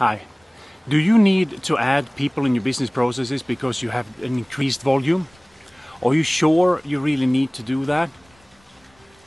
Hi. Do you need to add people in your business processes because you have an increased volume? Are you sure you really need to do that?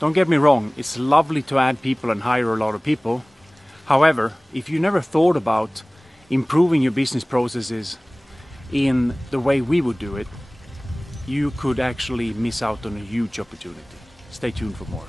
Don't get me wrong, it's lovely to add people and hire a lot of people. However, if you never thought about improving your business processes in the way we would do it, you could actually miss out on a huge opportunity. Stay tuned for more.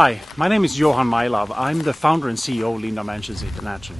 Hi, my name is Johan Mylov. I'm the founder and CEO of Lean Dimensions International.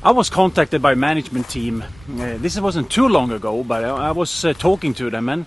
I was contacted by management team. Uh, this wasn't too long ago, but I, I was uh, talking to them, and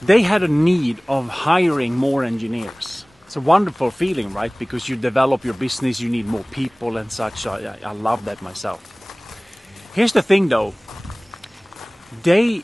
they had a need of hiring more engineers. It's a wonderful feeling, right? Because you develop your business, you need more people and such. I, I love that myself. Here's the thing, though. They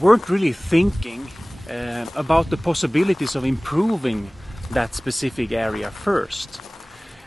weren't really thinking uh, about the possibilities of improving that specific area first.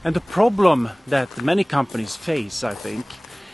And the problem that many companies face, I think,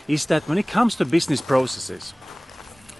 is that when it comes to business processes,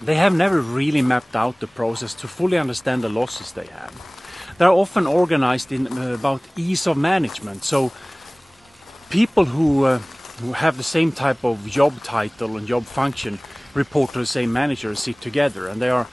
they have never really mapped out the process to fully understand the losses they have. They're often organized in uh, about ease of management. So people who, uh, who have the same type of job title and job function report to the same manager and sit together and they are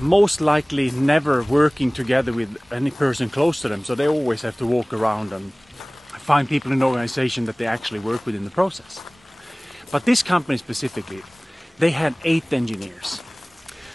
most likely never working together with any person close to them. So they always have to walk around and find people in the organization that they actually work with in the process. But this company specifically, they had eight engineers.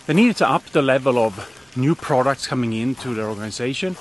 They needed to up the level of new products coming into their organization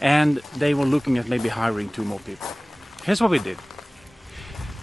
and they were looking at maybe hiring two more people. Here's what we did.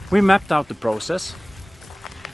We mapped out the process.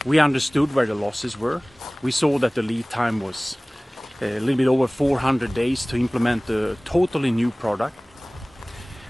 We understood where the losses were. We saw that the lead time was a little bit over 400 days to implement a totally new product.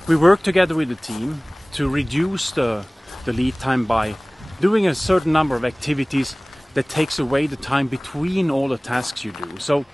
We worked together with the team to reduce the, the lead time by doing a certain number of activities that takes away the time between all the tasks you do. So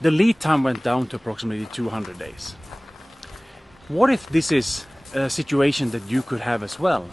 the lead time went down to approximately 200 days. What if this is a situation that you could have as well?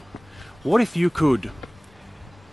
What if you could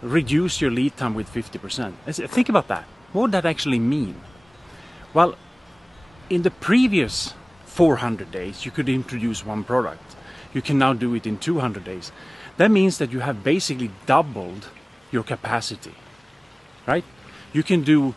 reduce your lead time with 50%? Think about that. What would that actually mean? Well, in the previous 400 days, you could introduce one product. You can now do it in 200 days. That means that you have basically doubled your capacity, right? You can do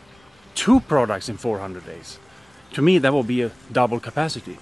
two products in 400 days. To me, that will be a double capacity.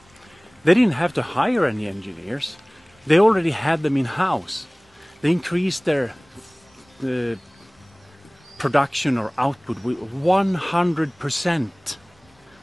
They didn't have to hire any engineers. They already had them in house. They increased their uh, production or output with 100%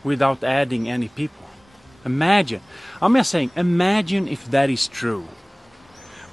without adding any people. Imagine, I'm just saying, imagine if that is true.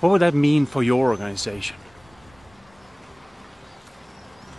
What would that mean for your organization?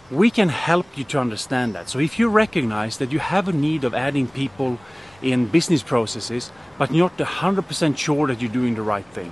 We can help you to understand that. So if you recognize that you have a need of adding people in business processes, but you're not 100% sure that you're doing the right thing,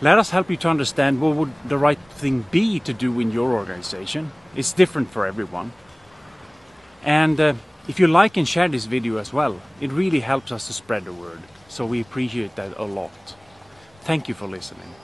let us help you to understand what would the right thing be to do in your organization. It's different for everyone. And uh, if you like and share this video as well, it really helps us to spread the word. So we appreciate that a lot. Thank you for listening.